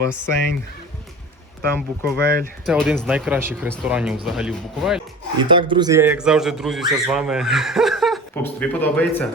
басейн, там Буковель. Це один з найкращих ресторанів взагалі в Буковель. І так, друзі, я як завжди друзюся з вами. Пупс, тобі подобається?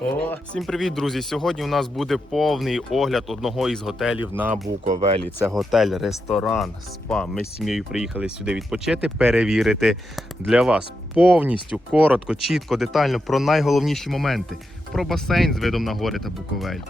О. Всім привіт, друзі! Сьогодні у нас буде повний огляд одного із готелів на Буковелі. Це готель, ресторан, спа. Ми з сім'єю приїхали сюди відпочити, перевірити для вас повністю, коротко, чітко, детально про найголовніші моменти: про басейн з видом на гори та Буковель.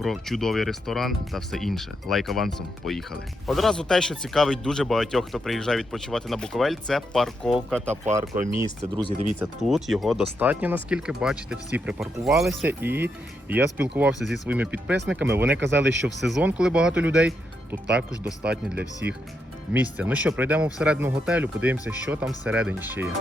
Про чудовий ресторан та все інше. Лайк авансом, поїхали. Одразу те, що цікавить дуже багатьох, хто приїжджає відпочивати на Буковель, це парковка та паркомісце. Друзі, дивіться, тут його достатньо, наскільки бачите, всі припаркувалися. І я спілкувався зі своїми підписниками. Вони казали, що в сезон, коли багато людей, тут також достатньо для всіх місця. Ну що, пройдемо всередину готелю, подивимося, що там всередині ще є.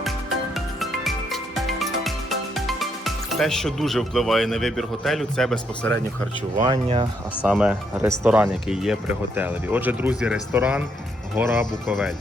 Те, що дуже впливає на вибір готелю, це безпосередньо харчування, а саме ресторан, який є при готелеві. Отже, друзі, ресторан Гора Буковель.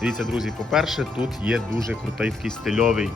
Дивіться, друзі, по-перше, тут є дуже крутий такий стильовий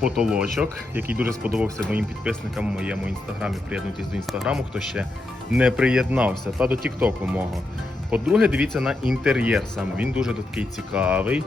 потолочок, який дуже сподобався моїм підписникам в моєму інстаграмі. Приєднуйтесь до інстаграму, хто ще не приєднався, та до Тіктоку мого. По-друге, дивіться на інтер'єр сам. Він дуже такий цікавий,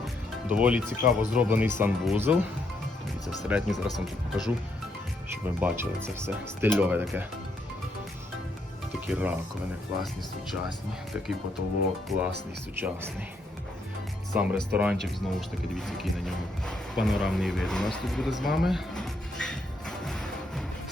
доволі цікаво зроблений санвузол. Дивіться, всередині зараз вам покажу щоб ми бачили це все стильове таке. Такі раковини класні, сучасні, такий потолок класний, сучасний. Сам ресторанчик, знову ж таки, дивіться, який на нього панорамний вид у нас тут буде з вами.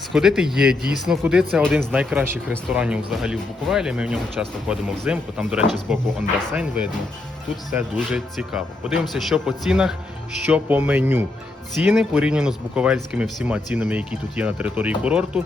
Сходити є дійсно куди. Це один з найкращих ресторанів взагалі в Буковелі. Ми в нього часто ходимо взимку. Там, до речі, з боку он басейн видно. Тут все дуже цікаво. Подивимося, що по цінах, що по меню. Ціни порівняно з буковельськими всіма цінами, які тут є на території курорту.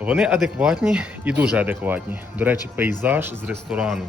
Вони адекватні і дуже адекватні. До речі, пейзаж з ресторану.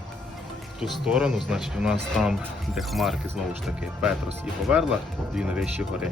В ту сторону, значить, у нас там, де хмарки, знову ж таки, Петрос і Говерла, дві найвищі гори.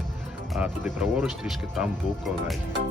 А туди праворуч трішки там Буковель.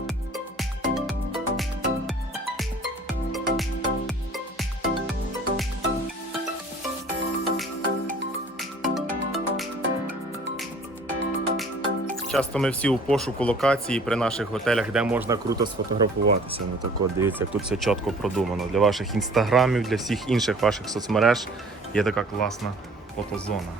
Часто ми всі у пошуку локації при наших готелях, де можна круто сфотографуватися. Ну так от, дивіться, як тут все чітко продумано. Для ваших інстаграмів, для всіх інших ваших соцмереж є така класна фотозона.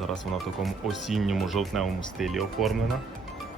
Зараз вона в такому осінньому жовтневому стилі оформлена.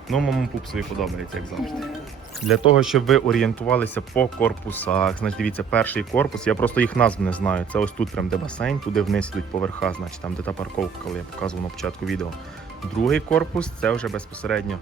Ну, моєму пупсові подобається, як завжди. Для того, щоб ви орієнтувалися по корпусах, значить, дивіться, перший корпус, я просто їх назв не знаю. Це ось тут, прям де басейн, туди вниз йдуть поверха, значить там де та парковка, коли я показував на початку відео. Другий корпус це вже безпосередньо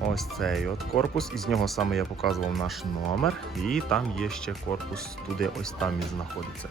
ось цей от корпус. Із нього саме я показував наш номер. І там є ще корпус, туди ось там він знаходиться.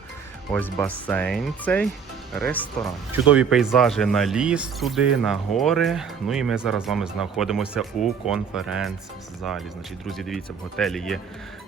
Ось басейн цей, ресторан. Чудові пейзажі на ліс туди, на гори. Ну і ми зараз з вами знаходимося у конференц-залі. Значить, друзі, дивіться, в готелі є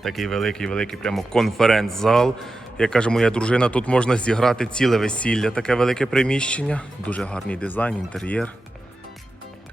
такий великий, великий прямо конференц-зал. Як каже моя дружина, тут можна зіграти ціле весілля, таке велике приміщення. Дуже гарний дизайн, інтер'єр.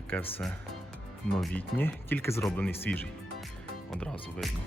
Таке все новітнє, тільки зроблений свіжий. Одразу видно.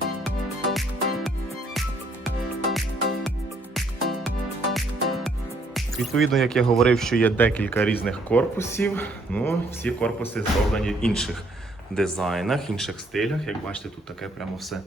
Відповідно, як я говорив, що є декілька різних корпусів. Ну, всі корпуси зроблені в інших дизайнах, інших стилях. Як бачите, тут таке прямо все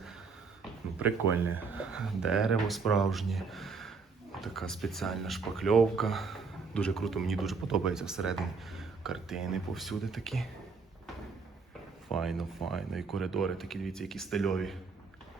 ну, прикольне. Дерево справжнє, така спеціальна шпакльовка. Дуже круто, мені дуже подобається всередині картини повсюди такі. Файно, файно. І коридори такі, дивіться, які стильові.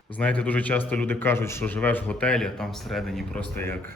Знаєте, дуже часто люди кажуть, що живеш в готелі, а там всередині просто як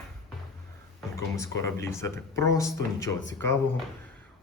на якомусь кораблі. Все так просто, нічого цікавого.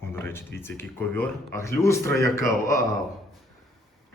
О, до речі, дивіться, який ковер. А люстра яка! Вау!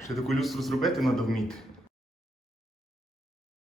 Ще таку люстру зробити треба вміти.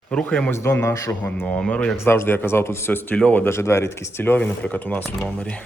Рухаємось до нашого номеру. Як завжди, я казав, тут все стільово, навіть двері такі стільові, наприклад, у нас у номері.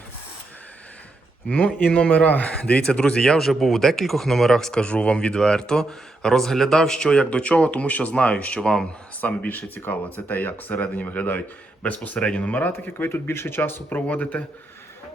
Ну і номера. Дивіться, друзі, я вже був у декількох номерах, скажу вам відверто. Розглядав, що як до чого, тому що знаю, що вам саме більше цікаво. Це те, як всередині виглядають безпосередні номера, так як ви тут більше часу проводите.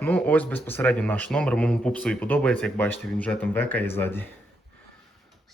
Ну, ось безпосередньо наш номер. Моєму пупсові подобається, як бачите, він вже там бекає ззаді.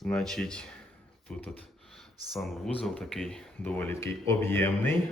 Значить, тут от санвузол такий доволі такий об'ємний.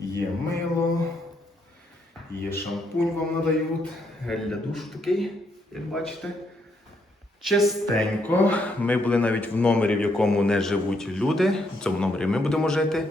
Є мило. Є шампунь вам надають, гель для душу такий, як бачите. Чистенько. Ми були навіть в номері, в якому не живуть люди. В цьому номері ми будемо жити.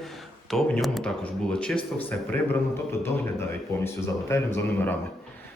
то в ньому також було чисто, все прибрано, тобто доглядають повністю за готелем, за номерами.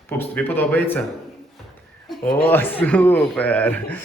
Пупс, тобі подобається? О, супер!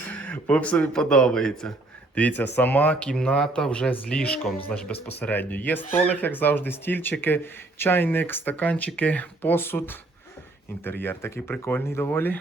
Пупсові подобається. Дивіться, сама кімната вже з ліжком, значить безпосередньо. Є столик, як завжди, стільчики, чайник, стаканчики, посуд. Інтер'єр такий прикольний доволі.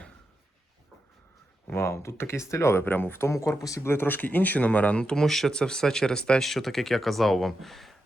Вау, тут такий стильовий прямо. В тому корпусі були трошки інші номера, ну тому що це все через те, що так як я казав вам.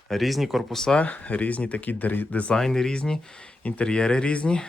Різні корпуса, різні такі дизайни різні, інтер'єри різні.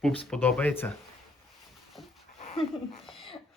Пупс подобається.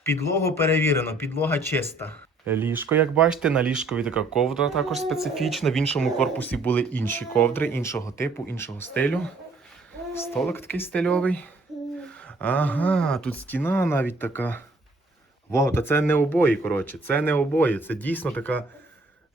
Підлогу перевірено, підлога чиста. Ліжко, як бачите, на ліжкові така ковдра також специфічна. В іншому корпусі були інші ковдри, іншого типу, іншого стилю. Столик такий стильовий. Ага, тут стіна навіть така. Вау, та це не обої, коротше. Це не обої. Це дійсно така.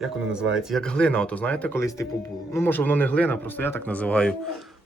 Як вона називається? Як глина, ото знаєте, колись типу було. Ну, може, воно не глина, просто я так називаю.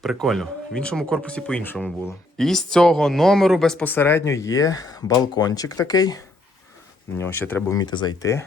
Прикольно. В іншому корпусі по-іншому було. І з цього номеру безпосередньо є балкончик такий. На нього ще треба вміти зайти.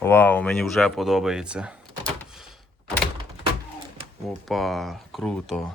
Вау, мені вже подобається. Опа, круто.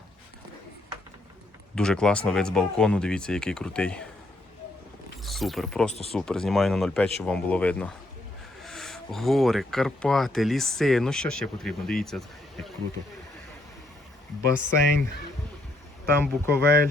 Дуже класно вид з балкону, дивіться, який крутий. Супер, просто супер. Знімаю на 0,5, щоб вам було видно. Гори, Карпати, ліси. Ну що ще потрібно? Дивіться, як круто. Басейн, там Буковель,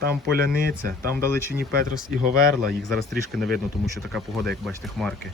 там Поляниця, там далечині Петрос і Говерла. Їх зараз трішки не видно, тому що така погода, як бачите, хмарки.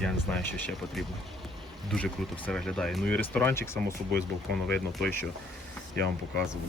Я не знаю, що ще потрібно. Дуже круто все виглядає. Ну і ресторанчик, само собою, з балкону видно той, що я вам показував.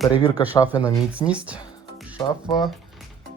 Перевірка шафи на міцність. Шафа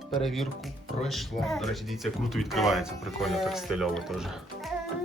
перевірку пройшла. До речі, дивіться, круто відкривається. Прикольно, так стильово теж.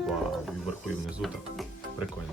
Вау, вверху і внизу так. Прикольно.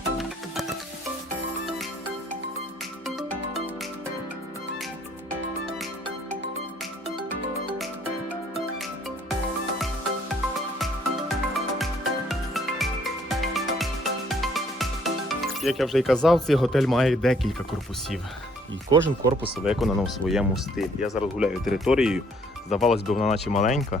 Як я вже й казав, цей готель має декілька корпусів. І кожен корпус виконано в своєму стилі. Я зараз гуляю територією. Здавалось би, вона наче маленька,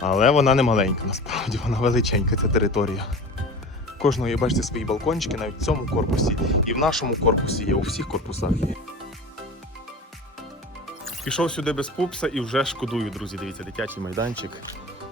але вона не маленька, насправді вона величенька, ця територія. Кожного є, бачите, свої балкончики, навіть в цьому корпусі. І в нашому корпусі є, у всіх корпусах є. Пішов сюди без пупса і вже шкодую, друзі. Дивіться, дитячий майданчик.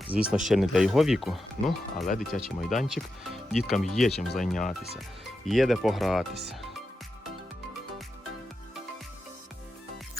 Звісно, ще не для його віку, ну, але дитячий майданчик. Діткам є чим зайнятися, є де погратися.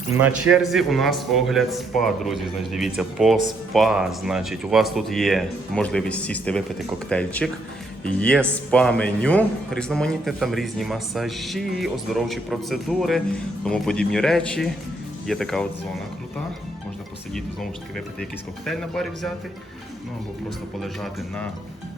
На черзі у нас огляд спа, друзі. Значить, дивіться, по спа. Значить, у вас тут є можливість сісти, випити коктейльчик. Є спа-меню, різноманітне, там різні масажі, оздоровчі процедури, тому подібні речі. Є така от зона крута. Можна посидіти, знову ж таки, випити якийсь коктейль на барі взяти. Ну або просто полежати на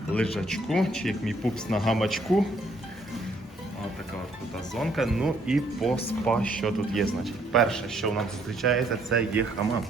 лежачку, чи як мій пупс на гамачку. Ось така от крута зонка. Ну і по спа, що тут є, значить. Перше, що у нас зустрічається, це є хамам.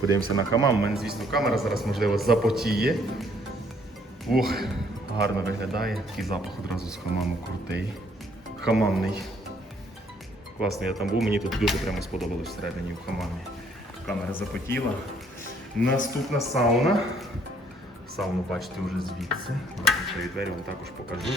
Подивимося на хамам. У мене, звісно, камера зараз, можливо, запотіє. Ух, гарно виглядає. Такий запах одразу з хамаму крутий. Хамамний. Класно, я там був, мені тут дуже прямо сподобалось всередині в хамамі. Камера запотіла. Наступна сауна. Сауну бачите вже звідси. Відкрию двері вам також покажу.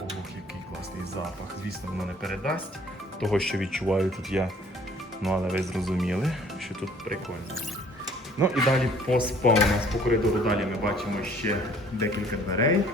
Ох, який класний запах. Звісно, воно не передасть того, що відчуваю тут я. Ну, але ви зрозуміли, що тут прикольно. Ну і далі по спа у нас по коридору далі ми бачимо ще декілька дверей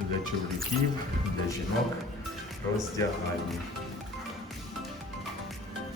для чоловіків, для жінок, роздягальні.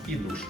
І душ.